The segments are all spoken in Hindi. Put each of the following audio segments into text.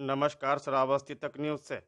नमस्कार, श्रावस्ती तक न्यूज़ से।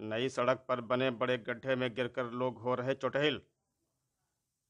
नई सड़क पर बने बड़े गड्ढे में गिरकर लोग हो रहे चोटहिल।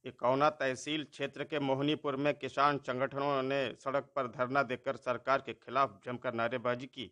इकौना तहसील क्षेत्र के मोहनीपुर में किसान संगठनों ने सड़क पर धरना देकर सरकार के खिलाफ जमकर नारेबाजी की।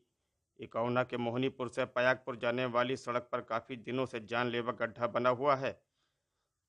इकौना के मोहनीपुर से पयागपुर जाने वाली सड़क पर काफ़ी दिनों से जानलेवा गड्ढा बना हुआ है।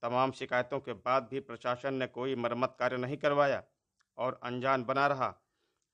तमाम शिकायतों के बाद भी प्रशासन ने कोई मरम्मत कार्य नहीं करवाया और अनजान बना रहा।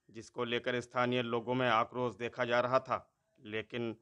जिसको लेकर स्थानीय लोगों में आक्रोश देखा जा रहा था। लेकिन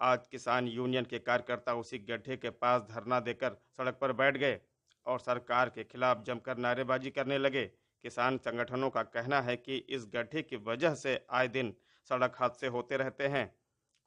आज किसान यूनियन के कार्यकर्ता उसी गड्ढे के पास धरना देकर सड़क पर बैठ गए और सरकार के खिलाफ जमकर नारेबाजी करने लगे। किसान संगठनों का कहना है कि इस गड्ढे की वजह से आए दिन सड़क हादसे होते रहते हैं।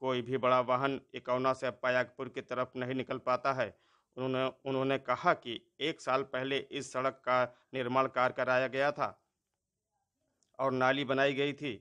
कोई भी बड़ा वाहन इकौना से पयागपुर की तरफ़ नहीं निकल पाता है। उन्होंने उन्होंने कहा कि एक साल पहले इस सड़क का निर्माण कार्य कराया गया था। और नाली बनाई गई थी,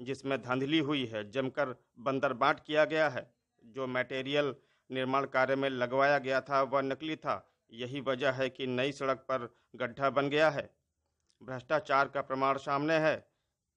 जिसमें धांधली हुई है, जमकर बंदर बांट किया गया है। जो मटेरियल निर्माण कार्य में लगवाया गया था, वह नकली था। यही वजह है कि नई सड़क पर गड्ढा बन गया है। भ्रष्टाचार का प्रमाण सामने है।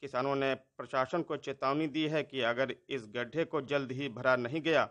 किसानों ने प्रशासन को चेतावनी दी है कि अगर इस गड्ढे को जल्द ही भरा नहीं गया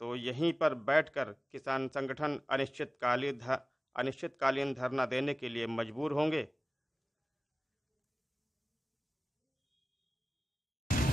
तो यहीं पर बैठकर किसान संगठन अनिश्चितकालीन अनिश्चितकालीन धरना देने के लिए मजबूर होंगे।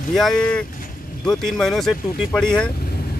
भैया ये दो तीन महीनों से टूटी पड़ी है।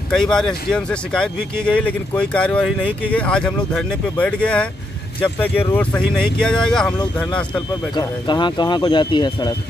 कई बार एसडीएम से शिकायत भी की गई लेकिन कोई कार्यवाही नहीं की गई। आज हम लोग धरने पे बैठ गए हैं। जब तक ये रोड सही नहीं किया जाएगा हम लोग धरना स्थल पर बैठे रहेंगे। कहाँ कहाँ को जाती है सड़क?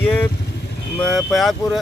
ये पयागपुर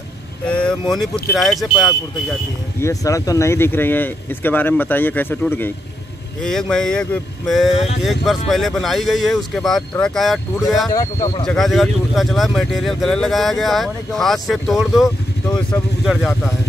मोहनीपुर तिराहे से पयागपुर तक जाती है। ये सड़क तो नहीं दिख रही है। इसके बारे में बताइए कैसे टूट गई? ये एक महीने एक, एक वर्ष पहले बनाई गई है उसके बाद ट्रक आया टूट गया जगह जगह टूटता चला मटेरियल गलत लगाया गया है हाथ से तोड़ दो तो सब उजड़ जाता है।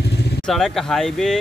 सड़क हाईवे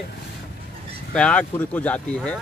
प्रयागपुर को जाती है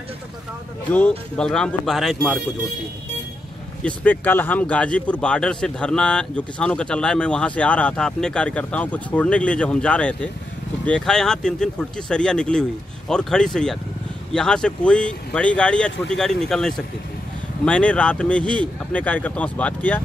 जो बलरामपुर बहराइच मार्ग को जोड़ती है। इस पर कल हम गाजीपुर बॉर्डर से धरना जो किसानों का चल रहा है मैं वहाँ से आ रहा था अपने कार्यकर्ताओं को छोड़ने के लिए जब हम जा रहे थे तो देखा यहाँ तीन तीन फुट की सरिया निकली हुई और खड़ी सरिया थी। यहाँ से कोई बड़ी गाड़ी या छोटी गाड़ी निकल नहीं सकती थी। मैंने रात में ही अपने कार्यकर्ताओं से बात किया।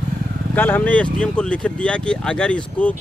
कल हमने एसडीएम को लिखित दिया कि अगर इसको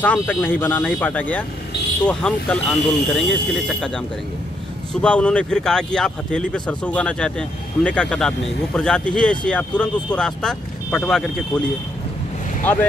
शाम तक नहीं बना, नहीं पाटा गया तो हम कल आंदोलन करेंगे, इसके लिए चक्का जाम करेंगे। सुबह उन्होंने फिर कहा कि आप हथेली पे सरसों उगाना चाहते हैं। हमने कहा, कदाप नहीं। वो प्रजाति ही ऐसी है, आप तुरंत उसको रास्ता पटवा करके खोलिए। अब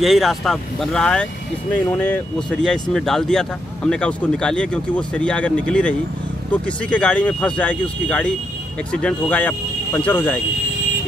यही रास्ता बन रहा है। इसमें इन्होंने वो सरिया इसमें डाल दिया था। हमने कहा, उसको निकालिए, क्योंकि वो सरिया अगर निकली रही तो किसी के गाड़ी में फंस जाएगी उसकी गाड़ी एक्सीडेंट होगा या पंचर हो जाएगी।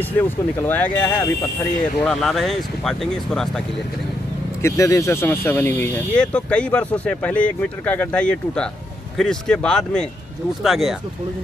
इसलिए उसको निकलवाया गया है। अभी पत्थर ये रोड़ा ला रहे हैं इसको पाटेंगे इसको रास्ता क्लियर करेंगे। कितने दिन से समस्या बनी हुई है? ये तो कई वर्षों से पहले एक मीटर का गड्ढा ये टूटा फिर इसके बाद में टूटता गया।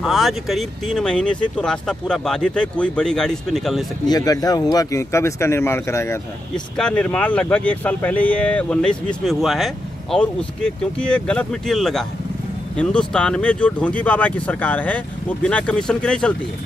आज करीब तीन महीने से तो रास्ता पूरा बाधित है कोई बड़ी गाड़ी इस पे निकल नहीं सकती ये गड्ढा हुआ क्यों? कब इसका निर्माण कराया गया था? इसका निर्माण लगभग एक साल पहले ये उन्नीस बीस में हुआ है और उसके क्योंकि ये गलत मटेरियल लगा है हिंदुस्तान में जो ढोंगी बाबा की सरकार है वो बिना कमीशन के नहीं चलती है।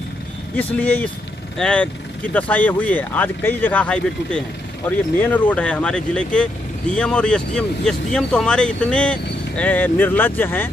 इसलिए इस ए, की दशा ये हुई है आज कई जगह हाईवे टूटे हैं। और ये मेन रोड है हमारे ज़िले के डीएम और एसडीएम एसडीएम तो हमारे इतने ए, निर्लज हैं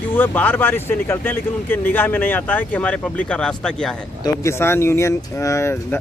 कि वो बार बार इससे निकलते हैं लेकिन उनके निगाह में नहीं आता है कि हमारे पब्लिक का रास्ता क्या है। तो किसान यूनियन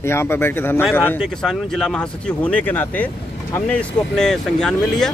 यहाँ पर बैठ के धरना मैं भारतीय किसान यूनियन जिला महासचिव होने के नाते हमने इसको अपने संज्ञान में लिया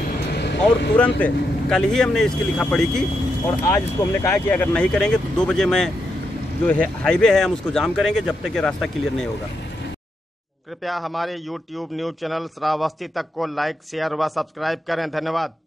और तुरंत कल ही हमने इसकी लिखा पढ़ी की। और आज इसको हमने कहा कि अगर नहीं करेंगे तो दो बजे में जो है, हाईवे है, हम उसको जाम करेंगे जब तक ये रास्ता क्लियर नहीं होगा। कृपया हमारे YouTube न्यूज़ चैनल श्रावस्ती तक को लाइक, शेयर व सब्सक्राइब करें। धन्यवाद।